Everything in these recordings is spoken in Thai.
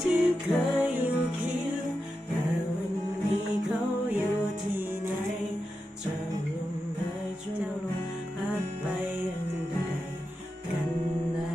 ที่เคยอยู่เคียงแต่วันนี้เขาอยู่ที่ไหนเจ้าลมหายจเจ้าลมพัดไปยังไงกันนะ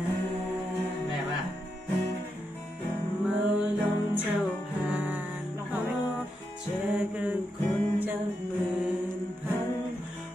แม่ว่าเมื่อลมเจ้าผ่านพบเจอกับคนจากหมื่นพัน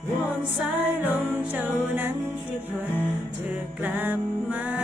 วอนสายลมเจ้านั้นช่วยพาเธอกลับมา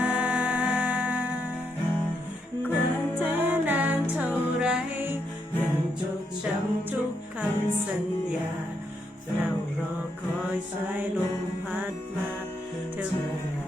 สัญญาเฝ้ารอคอยสายลมพัดมาเธอมา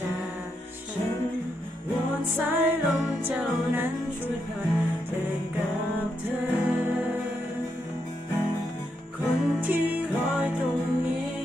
จากฉันวอนสายลมเจ้านั้นช่วยพาเธอกับเธอ คนที่คอยตรงนี้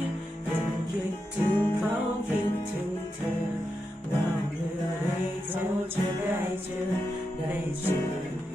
ยังคิดถึงเขาคิดถึงเธอ ว่าเมื่อไรเขาจะได้เจอได้เจอ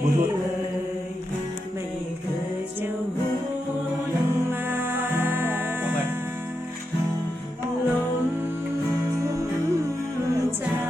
ฉันเลยไม่เคยจะหวนมาลมเจ้า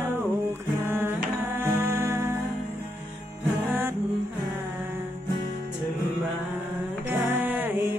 ขาพัดพาเธอมาได้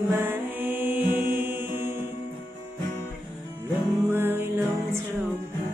ไหมลมเอ่ยลมเจ้าผ่า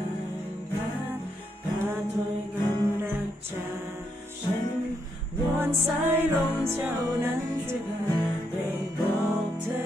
นพัดพาถอยคำรักจากฉัน วอนสายลมเจ้านั้นจะมาไปบอกเธอ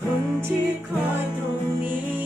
คนที่คอยตรงนี้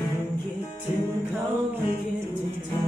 ยังคิดถึงเขาคิดถึงเธอ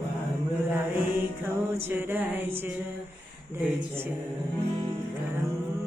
ว่าเมื่อไรเขาจะได้เจอ ได้เจออีกครั้ง